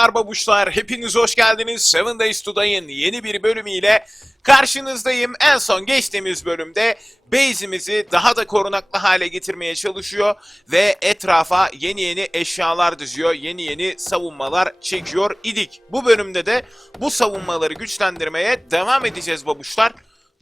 Selamlar babuşlar, hepiniz hoş geldiniz. Seven Days to Die'ın yeni bir bölümüyle karşınızdayım. En son geçtiğimiz bölümde base'imizi daha da korunaklı hale getirmeye çalışıyor ve etrafa yeni yeni eşyalar diziyor, yeni yeni savunmalar çekiyor idik. Bu bölümde de bu savunmaları güçlendirmeye devam edeceğiz babuşlar.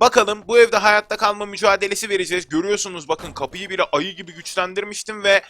Bakalım bu evde hayatta kalma mücadelesi vereceğiz. Görüyorsunuz bakın kapıyı bile ayı gibi güçlendirmiştim ve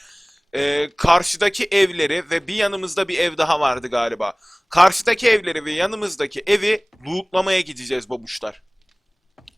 e, karşıdaki evleri ve bir yanımızda bir ev daha vardı galiba. Karşıdaki evleri ve yanımızdaki evi lootlamaya gideceğiz babuşlar.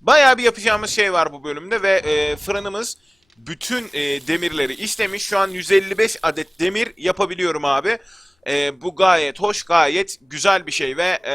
Bayağı bir yapacağımız şey var bu bölümde ve e, fırınımız bütün e, demirleri işlemiş. Şu an 155 adet demir yapabiliyorum abi. E, bu gayet hoş, gayet güzel bir şey ve e,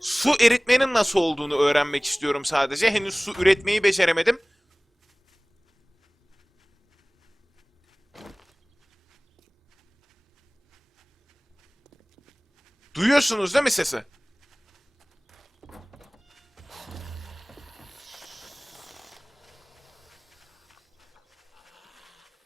su eritmenin nasıl olduğunu öğrenmek istiyorum sadece. Henüz su üretmeyi beceremedim. Duyuyorsunuz değil mi sesi?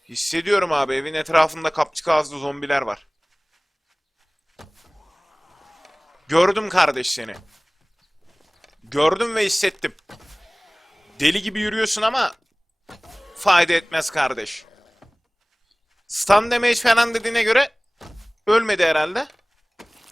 Hissediyorum abi evin etrafında kapçık ağızlı zombiler var. Gördüm kardeş seni. Gördüm ve hissettim. Deli gibi yürüyorsun ama fayda etmez kardeş. Stun damage falan dediğine göre ölmedi herhalde.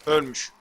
Ölmüş.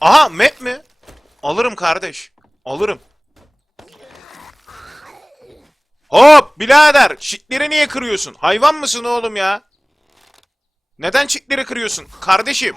Aha map mi? Alırım kardeş. Alırım. Hop birader. Çitleri niye kırıyorsun? Hayvan mısın oğlum ya? Neden çitleri kırıyorsun? Kardeşim.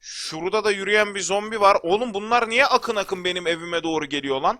Şurada da yürüyen bir zombi var. Oğlum bunlar niye akın akın benim evime doğru geliyor lan?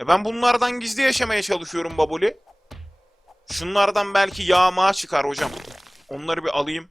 E ben bunlardan gizli yaşamaya çalışıyorum babuli. Şunlardan belki yağma çıkar hocam. Onları bir alayım.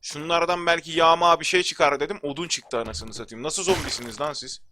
Şunlardan belki yağma bir şey çıkar dedim. Odun çıktı anasını satayım. Nasıl zombisiniz lan siz?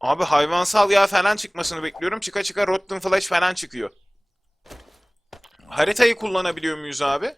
Abi hayvansal yağ falan çıkmasını bekliyorum. Çıka çıka Rotten Flesh falan çıkıyor. Haritayı kullanabiliyor muyuz abi?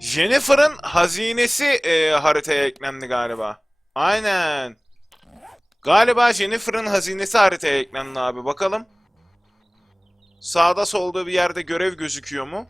Jennifer'ın hazinesi e, haritaya eklendi galiba. Aynen. Galiba Jennifer'ın hazinesi haritaya eklendi abi. Bakalım. Sağda solda bir yerde görev gözüküyor mu?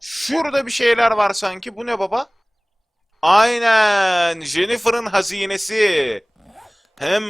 Şurada bir şeyler var sanki. Bu ne baba? Aynen. Jennifer'ın hazinesi. Hem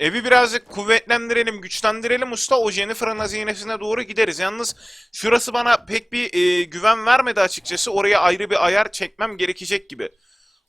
evi birazcık kuvvetlendirelim, güçlendirelim usta. O Jennifer'ın hazinesine doğru gideriz. Yalnız şurası bana pek bir e, güven vermedi açıkçası. Oraya ayrı bir ayar çekmem gerekecek gibi.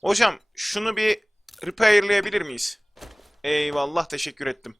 Hocam şunu bir repairlayabilir miyiz? Eyvallah teşekkür ettim.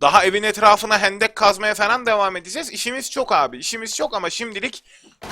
Daha evin etrafına hendek kazmaya falan devam edeceğiz. İşimiz çok abi. İşimiz çok ama şimdilik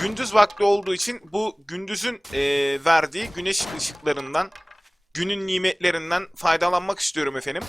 gündüz vakti olduğu için bu gündüzün e, verdiği güneş ışıklarından, günün nimetlerinden faydalanmak istiyorum efendim.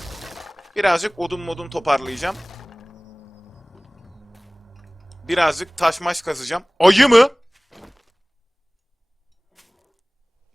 Birazcık odun modun toparlayacağım. Birazcık taş maş kazacağım. Ayı mı?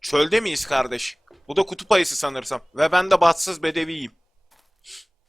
Çölde miyiz kardeş? Bu da kutup ayısı sanırsam. Ve ben de bahtsız bedeviyim.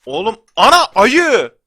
Oğlum ana ayı!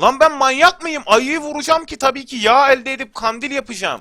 Lan ben manyak mıyım? Ayıyı vuracağım ki tabii ki yağ elde edip kandil yapacağım.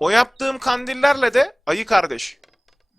O yaptığım kandillerle de ayı kardeş.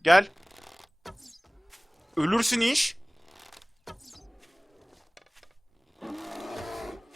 Gel. Ölürsün iş.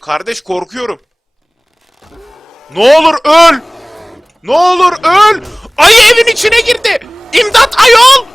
Kardeş korkuyorum. Ne olur öl! Ne olur öl! Ayı evin içine girdi! İmdat ayol!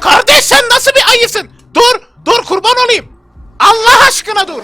Kardeş sen nasıl bir ayısın? Dur! Dur kurban olayım! Allah aşkına dur!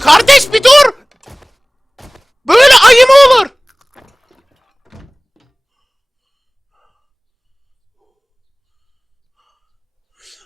Kardeş bir dur! Böyle ayı mı olur?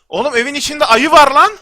Oğlum evin içinde ayı var lan!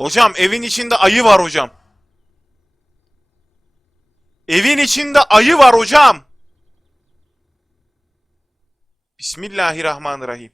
Hocam evin içinde ayı var hocam. Evin içinde ayı var hocam. Bismillahirrahmanirrahim.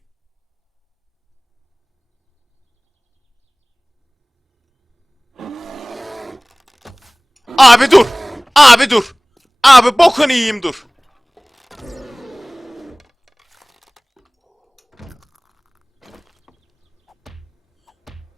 Abi dur. Abi dur. Abi bokunu yiyeyim dur.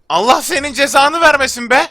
Allah senin cezanı vermesin be.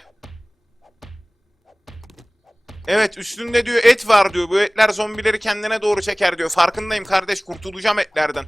Evet üstünde diyor et var diyor. Bu etler zombileri kendine doğru çeker diyor. Farkındayım kardeş kurtulacağım etlerden.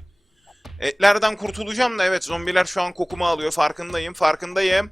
Etlerden kurtulacağım da evet zombiler şu an kokumu alıyor. Farkındayım farkındayım.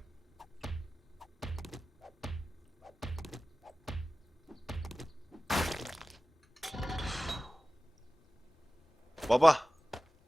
Baba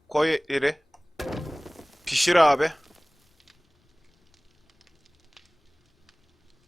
koy etleri. Pişir abi.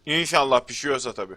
İnşallah pişiyorsa tabi.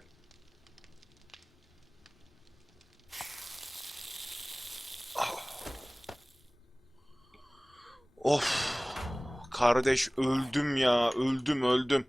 Of. Kardeş öldüm ya. Öldüm öldüm.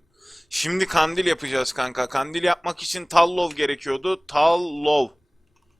Şimdi kandil yapacağız kanka. Kandil yapmak için tallov gerekiyordu. Tallov.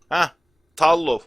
Heh. Tallov.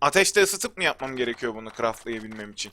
Ateşte ısıtıp mı yapmam gerekiyor bunu craftlayabilmem için?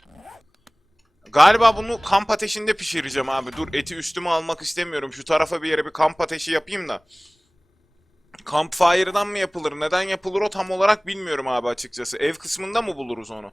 Galiba bunu kamp ateşinde pişireceğim abi. Dur eti üstüme almak istemiyorum. Şu tarafa bir yere bir kamp ateşi yapayım da. Campfire'dan mı yapılır? Neden yapılır o tam olarak bilmiyorum abi açıkçası. Ev kısmında mı buluruz onu?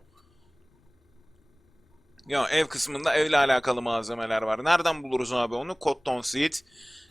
Ya ev kısmında evle alakalı malzemeler var. Nereden buluruz abi onu? Cotton seed,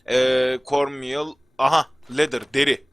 ee, cornmeal, aha leather, deri.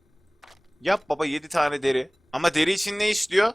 Yap baba 7 tane deri. Ama deri için ne istiyor?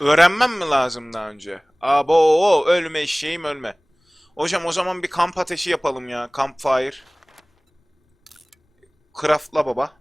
Öğrenmem mi lazım daha önce? Abo ölme eşeğim ölme. Hocam o zaman bir kamp ateşi yapalım ya. Campfire. Craftla baba.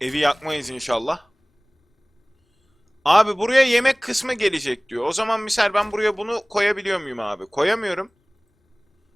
Evi yakmayız inşallah. Abi buraya yemek kısmı gelecek diyor. O zaman misal ben buraya bunu koyabiliyor muyum abi? Koyamıyorum.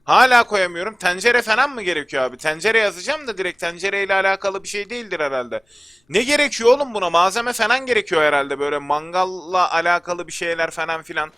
Hala koyamıyorum. Tencere falan mı gerekiyor abi? Tencere yazacağım da direkt tencereyle alakalı bir şey değildir herhalde. Ne gerekiyor oğlum buna? Malzeme falan gerekiyor herhalde. Böyle mangalla alakalı bir şeyler falan filan.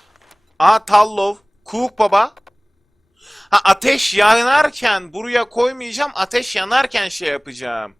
Aa tallov. Cook baba. Ha ateş yanarken buraya koymayacağım. Ateş yanarken şey yapacağım.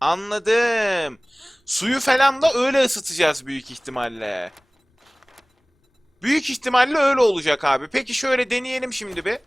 Anladım. Suyu falan da öyle ısıtacağız büyük ihtimalle. Büyük ihtimalle öyle olacak abi. Peki şöyle deneyelim şimdi bir.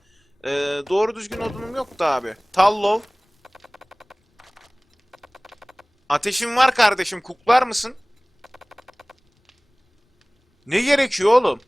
Ee, doğru düzgün odunum yoktu abi. Tallov. Ateşim var kardeşim. Kuklar mısın? Ne gerekiyor oğlum?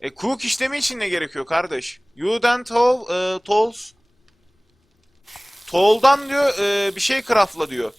E cook işlemi için ne gerekiyor kardeş? You then toll, e, tolls. Toll'dan diyor e, bir şey craftla diyor.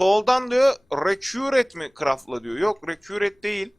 Toll'dan diyor recurate mi craftla diyor. Yok recurate değil.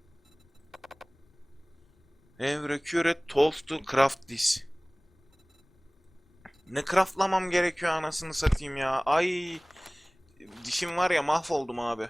Ev recurate tools to craft this. Ne craftlamam gerekiyor anasını satayım ya. Ay dişim var ya mahvoldum abi.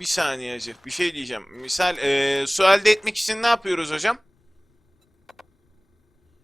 Bir saniye hacı. Bir şey diyeceğim. Misal eee su elde etmek için ne yapıyoruz hocam?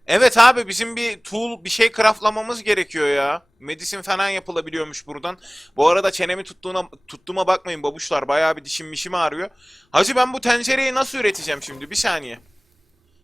Evet abi bizim bir tool bir şey craftlamamız gerekiyor ya. Medicine falan yapılabiliyormuş buradan. Bu arada çenemi tuttuğuna, tuttuğuma bakmayın babuşlar. Bayağı bir dişim mişim ağrıyor. Hacı ben bu tencereyi nasıl üreteceğim şimdi? Bir saniye.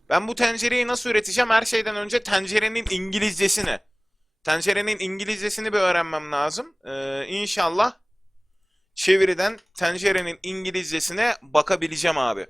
Ben bu tencereyi nasıl üreteceğim? Her şeyden önce tencerenin İngilizcesini. Tencerenin İngilizcesini bir öğrenmem lazım. Ee, inşallah çeviriden tencerenin İngilizcesine bakabileceğim abi.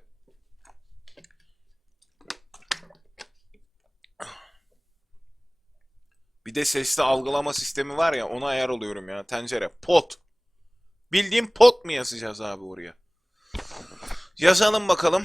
Bir de sesli algılama sistemi var ya ona ayar oluyorum ya. Tencere. Pot. Bildiğim pot mu yazacağız abi oraya? Yazalım bakalım.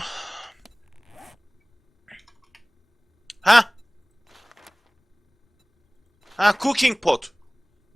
Ha. Ha cooking pot.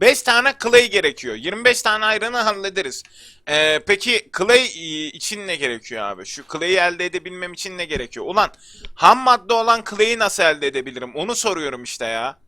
5 tane clay gerekiyor. 25 tane ayranı hallederiz. Ee, peki clay e, için ne gerekiyor abi? Şu clay'i elde edebilmem için ne gerekiyor? Ulan ham madde olan clay'i nasıl elde edebilirim? Onu soruyorum işte ya.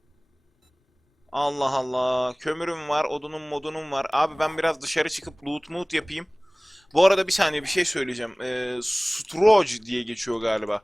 Allah Allah. Kömürüm var, odunum modunum var. Abi ben biraz dışarı çıkıp loot moot yapayım. Bu arada bir saniye bir şey söyleyeceğim. Ee, Stroge diye geçiyor galiba.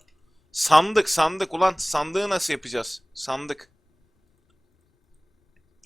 Sandık sandık ulan sandığı nasıl yapacağız? Sandık.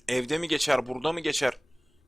Evde mi geçer, burada mı geçer?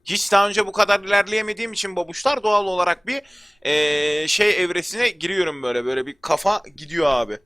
Hiç daha önce bu kadar ilerleyemediğim için babuşlar doğal olarak bir ee, şey evresine giriyorum böyle. Böyle bir kafa gidiyor abi.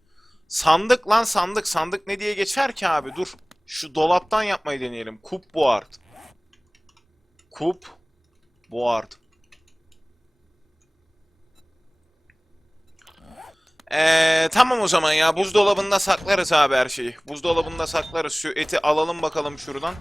Sandık lan sandık. Sandık ne diye geçer ki abi? Dur. Şu dolaptan yapmayı deneyelim. Kup board. Kup board. Ee, tamam o zaman ya. Buzdolabında saklarız abi her şeyi. Buzdolabında saklarız. Şu eti alalım bakalım şuradan.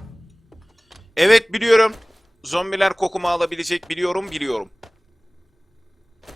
Evet biliyorum. Zombiler kokumu alabilecek biliyorum biliyorum.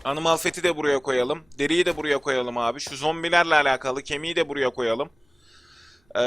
Animal feti de buraya koyalım. Deriyi de buraya koyalım abi. Şu zombilerle alakalı kemiği de buraya koyalım. Ee,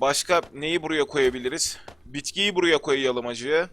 başka neyi buraya koyabiliriz? Bitkiyi buraya koyalım acı.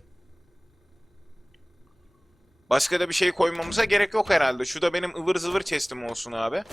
Başka da bir şey koymamıza gerek yok herhalde. Şu da benim ıvır zıvır chest'im olsun abi.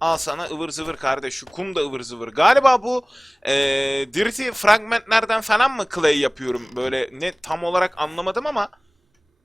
Al sana ıvır zıvır kardeş. Şu kum da ıvır zıvır. Galiba bu eee dirty fragmentlerden falan mı clay yapıyorum? Böyle ne tam olarak anlamadım ama.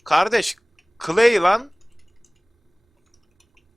Kardeş clay lan.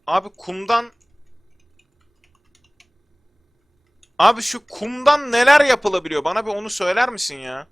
Abi kumdan Abi şu kumdan neler yapılabiliyor? Bana bir onu söyler misin ya?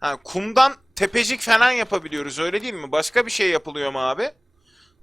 Ha, kumdan tepecik falan yapabiliyoruz öyle değil mi? Başka bir şey yapılıyor mu abi?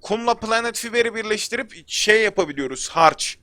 Kumla Planet Fiber'i birleştirip şey yapabiliyoruz harç.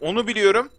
Onu biliyorum.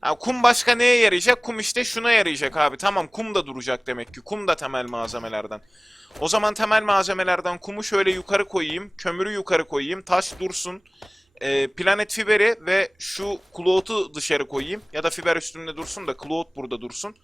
Ha, kum başka neye yarayacak? Kum işte şuna yarayacak abi. Tamam kum da duracak demek ki. Kum da temel malzemelerden. O zaman temel malzemelerden kumu şöyle yukarı koyayım. Kömürü yukarı koyayım. Taş dursun. Ee, planet fiberi ve şu cloth'u dışarı koyayım. Ya da fiber üstünde dursun da cloth burada dursun.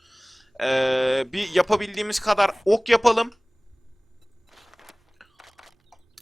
Ee, bir yapabildiğimiz kadar ok yapalım.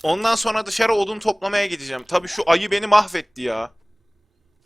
Ondan sonra dışarı odun toplamaya gideceğim. Tabii şu ayı beni mahvetti ya.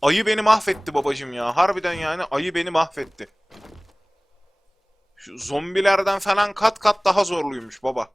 Ayı beni mahvetti babacım ya. Harbiden yani ayı beni mahvetti. Şu zombilerden falan kat kat daha zorluymuş baba.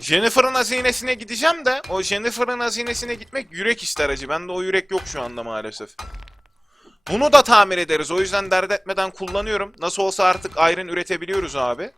Jennifer'ın hazinesine gideceğim de o Jennifer'ın hazinesine gitmek yürek ister acı. Bende o yürek yok şu anda maalesef. Bunu da tamir ederiz. O yüzden dert etmeden kullanıyorum. Nasıl olsa artık iron üretebiliyoruz abi.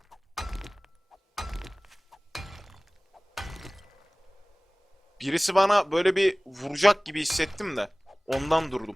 Birisi bana böyle bir vuracak gibi hissettim de. Ondan durdum.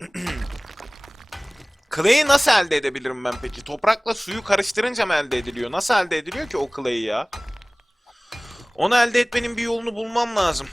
Clay'i nasıl elde edebilirim ben peki? Toprakla suyu karıştırınca mı elde ediliyor? Nasıl elde ediliyor ki o Clay'i ya? Onu elde etmenin bir yolunu bulmam lazım.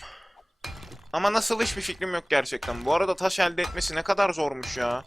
Ama nasıl hiçbir fikrim yok gerçekten. Bu arada taş elde etmesi ne kadar zormuş ya.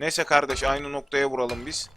Neyse kardeş aynı noktaya vuralım biz.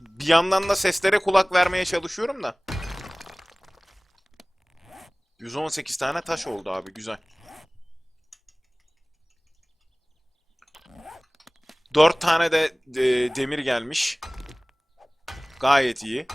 Bir yandan da seslere kulak vermeye çalışıyorum da. 118 tane taş oldu abi güzel. 4 tane de e, demir gelmiş. Gayet iyi.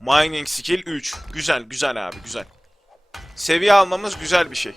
Mining skill 3. Güzel güzel abi güzel. Seviye almamız güzel bir şey.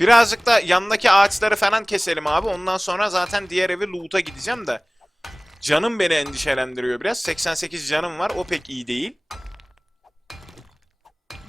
Birazcık da yandaki ağaçları falan keselim abi. Ondan sonra zaten diğer evi loot'a gideceğim de. Canım beni endişelendiriyor biraz. 88 canım var. O pek iyi değil.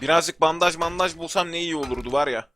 Birazcık bandaj bandaj bulsam ne iyi olurdu var ya.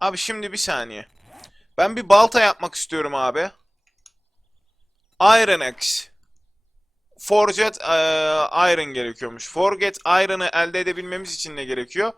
Abi şimdi bir saniye. Ben bir balta yapmak istiyorum abi. Iron Axe. Forget eee, Iron gerekiyormuş. Forget Iron'ı elde edebilmemiz için ne gerekiyor?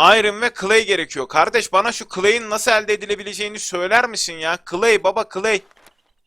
Iron ve Clay gerekiyor. Kardeş bana şu Clay'in nasıl elde edilebileceğini söyler misin ya? Clay baba Clay.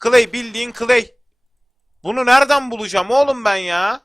Clay bildiğin Clay. Bunu nereden bulacağım oğlum ben ya?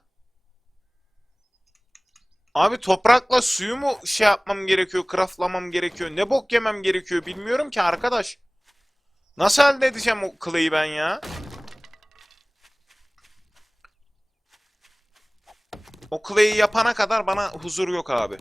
Abi toprakla suyu mu şey yapmam gerekiyor, craftlamam gerekiyor? Ne bok yemem gerekiyor bilmiyorum ki arkadaş. Nasıl elde edeceğim o Clay'i ben ya? O Clay'i yapana kadar bana huzur yok abi.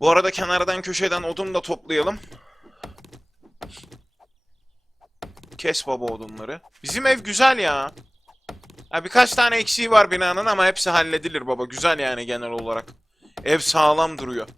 Bu arada kenardan köşeden odun da toplayalım. Kes baba odunları. Bizim ev güzel ya. Ha, birkaç tane eksiği var binanın ama hepsi halledilir baba. Güzel yani genel olarak. Ev sağlam duruyor.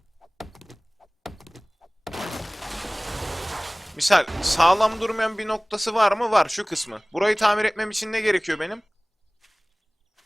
Misal sağlam durmayan bir noktası var mı? Var şu kısmı. Burayı tamir etmem için ne gerekiyor benim?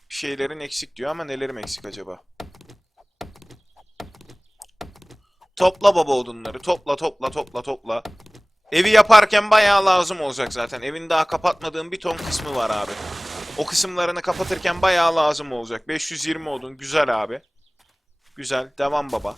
Şeylerin eksik diyor ama nelerim eksik acaba? Topla baba odunları. Topla topla topla topla. Evi yaparken bayağı lazım olacak zaten. Evin daha kapatmadığım bir ton kısmı var abi. O kısımlarını kapatırken bayağı lazım olacak. 520 odun. Güzel abi. Güzel. Devam baba.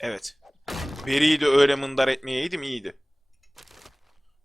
Evet. Beri'yi de öyle mındar etmeyeydim iyiydi.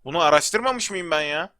Bunu araştırmamış mıyım ben ya?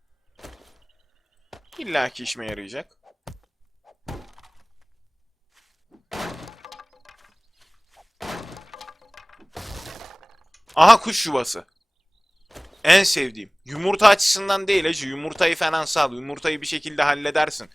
İlla ki işime yarayacak. Aha kuş yuvası. En sevdiğim. Yumurta açısından değil hacı. Yumurtayı falan sal. Yumurtayı bir şekilde halledersin.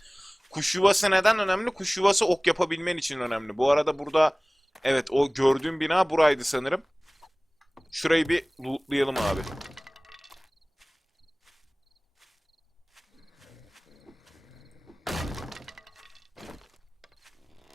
Kuş yuvası neden önemli? Kuş yuvası ok yapabilmen için önemli. Bu arada burada evet o gördüğüm bina buraydı sanırım. Şurayı bir lootlayalım abi.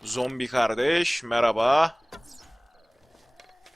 Zombi kardeş merhaba.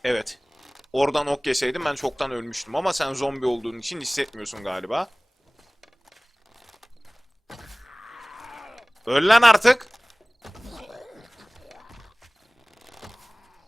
Evet. Oradan ok yeseydim ben çoktan ölmüştüm ama sen zombi olduğun için hissetmiyorsun galiba. Öl lan artık.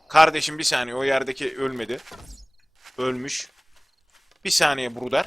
Kardeşim bir saniye o yerdeki ölmedi. Ölmüş. Bir saniye bruder.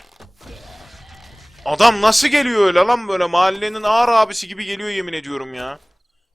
Adam nasıl geliyor öyle lan böyle mahallenin ağır abisi gibi geliyor yemin ediyorum ya.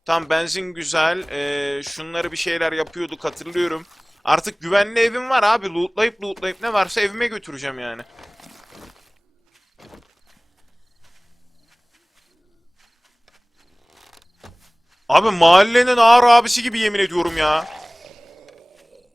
Tam benzin güzel. Ee, şunları bir şeyler yapıyorduk hatırlıyorum. Artık güvenli evim var abi. Lootlayıp lootlayıp ne varsa evime götüreceğim yani. Abi mahallenin ağır abisi gibi yemin ediyorum ya.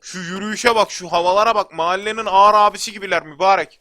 Şu yürüyüşe bak, şu havalara bak. Mahallenin ağır abisi gibiler mübarek.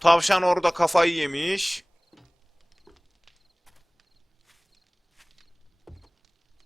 Tavşan orada kafayı yemiş.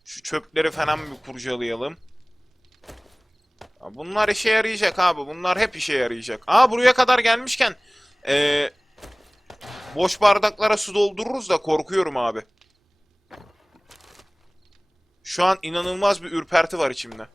Şu çöpleri falan bir kurcalayalım. Bunlar işe yarayacak abi. Bunlar hep işe yarayacak. Aa buraya kadar gelmişken ee, boş bardaklara su doldururuz da korkuyorum abi. Şu an inanılmaz bir ürperti var içimde.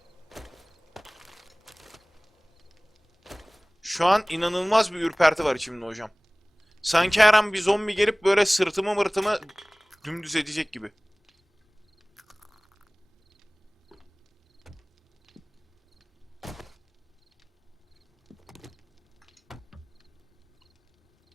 Şu an inanılmaz bir ürperti var içimde hocam. Sanki her an bir zombi gelip böyle sırtımı mırtımı dümdüz edecek gibi.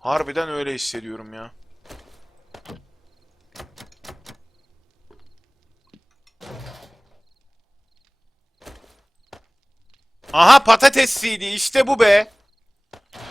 Harbiden öyle hissediyorum ya. Aha patatesiydi. İşte bu be.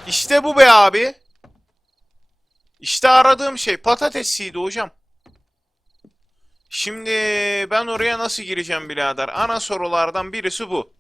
İşte bu be abi. İşte aradığım şey patatesiydi hocam. Şimdi ben oraya nasıl gireceğim birader? Ana sorulardan birisi bu.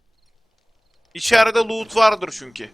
İçeride loot vardır çünkü.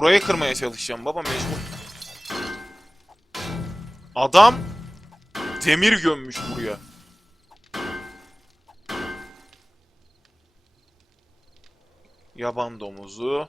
Burayı kırmaya çalışacağım baba mecbur. Adam demir gömmüş buraya. Yaban domuzu.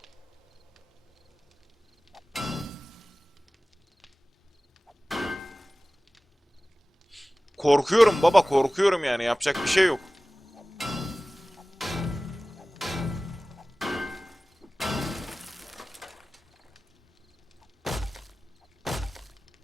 Korkuyorum baba korkuyorum yani yapacak bir şey yok.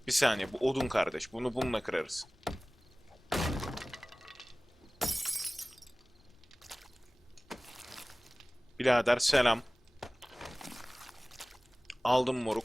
Bir saniye bu odun kardeş. Bunu bununla kırarız. Birader selam. Aldım moruk.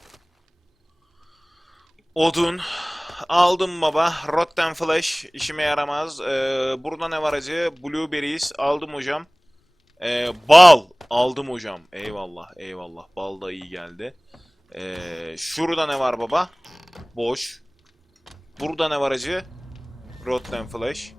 Odun. Aldım baba. Rotten Flash işime yaramaz. Ee, burada ne var acı? Blueberries aldım hocam. Ee, bal aldım hocam. Eyvallah eyvallah. Bal da iyi geldi. Ee, şurada ne var baba? Boş. Burada ne var acı? Rotten Flash.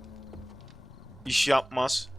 İş yapmaz.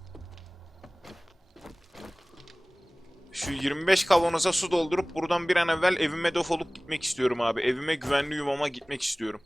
Şu 25 kavanoza su doldurup buradan bir an evvel evime defolup gitmek istiyorum abi. Evime güvenli yuvama gitmek istiyorum.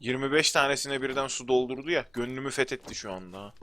25 tanesine birden su doldurdu ya. Gönlümü fethetti şu anda.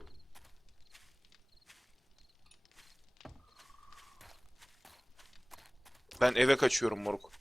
Ben eve kaçıyorum moruk.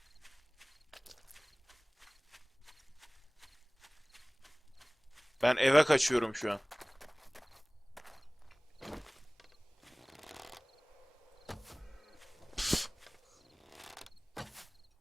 Ben eve kaçıyorum şu an.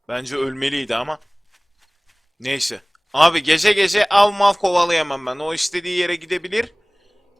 Bence ölmeliydi ama. Neyse. Abi gece gece av mav kovalayamam ben. O istediği yere gidebilir.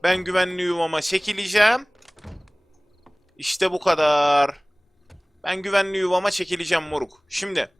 Ben güvenli yuvama çekileceğim. İşte bu kadar. Ben güvenli yuvama çekileceğim moruk. Şimdi.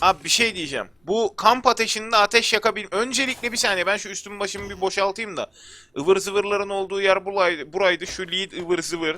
Abi bir şey diyeceğim. Bu kamp ateşinde ateş yakabil... Öncelikle bir saniye ben şu üstümü başımı bir boşaltayım da. ıvır zıvırların olduğu yer buraydı. buraydı. Şu lead ıvır zıvır.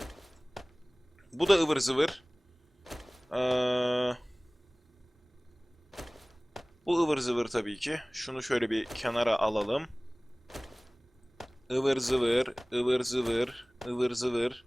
Bu da ıvır zıvır. Ee... Bu ıvır zıvır tabii ki. Şunu şöyle bir kenara alalım. Ivır zıvır, ıvır zıvır, ıvır zıvır.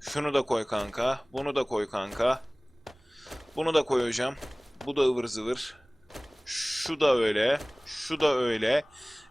Şunu da koy kanka. Bunu da koy kanka. Bunu da koy hocam. Bu da ıvır zıvır. Şu da öyle. Şu da öyle.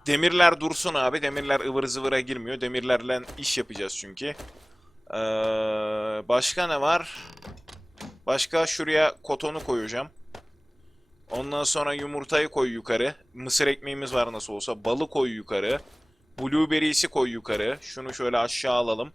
Demirler dursun abi. Demirler ıvır zıvıra girmiyor. Demirlerle iş yapacağız çünkü. Ee, başka ne var? Başka şuraya kotonu koyacağım. Ondan sonra yumurtayı koy yukarı. Mısır ekmeğimiz var nasıl olsa. Balı koy yukarı. Blueberry'si koy yukarı. Şunu şöyle aşağı alalım.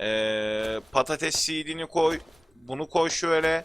Ee, patates seedini koy. Bunu koy şöyle.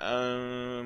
Eee,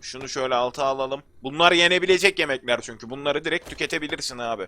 şunu şöyle alta alalım. Bunlar yenebilecek yemekler çünkü. Bunları direkt tüketebilirsin abi.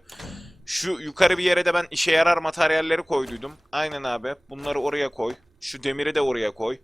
Şu yukarı bir yere de ben işe yarar materyalleri koyduydum. Aynen abi. Bunları oraya koy. Şu demiri de oraya koy.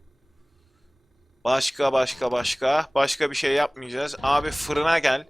Başka başka başka. Başka bir şey yapmayacağız. Abi fırına gel.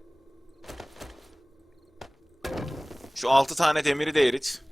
Şu 6 tane demiri de erit.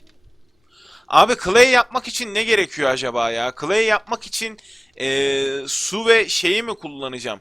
Abi clay yapmak için ne gerekiyor acaba ya? Clay yapmak için eee, su ve şeyi mi kullanacağım?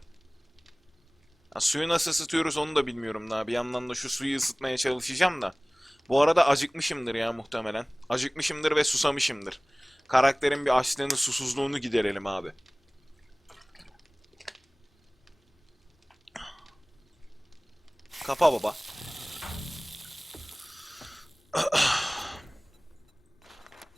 Ha, suyu nasıl ısıtıyoruz onu da bilmiyorum daha. Bir yandan da şu suyu ısıtmaya çalışacağım da. Bu arada acıkmışımdır ya muhtemelen. Acıkmışımdır ve susamışımdır. Karakterin bir açlığını, susuzluğunu giderelim abi. Kapa baba.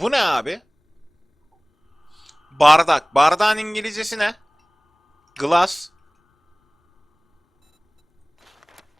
Bu ne abi? Bardak. Bardağın İngilizcesi ne? Glass.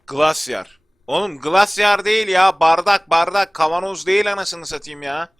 Glasyar. Oğlum glasyar değil ya. Bardak bardak. Kavanoz değil anasını satayım ya.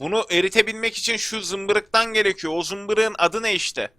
Bunu eritebilmek için şu zımbırıktan gerekiyor. O zımbırığın adı ne işte?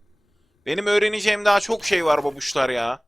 Benim öğreneceğim daha çok şey var babuşlar ya.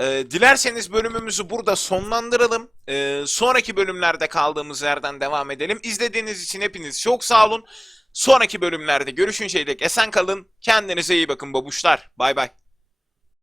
Ee, dilerseniz bölümümüzü burada sonlandıralım. Ee, sonraki bölümlerde kaldığımız yerden devam edelim. İzlediğiniz için hepiniz çok sağ olun. Sonraki bölümlerde görüşünceye dek esen kalın. Kendinize iyi bakın babuşlar. Bay bay.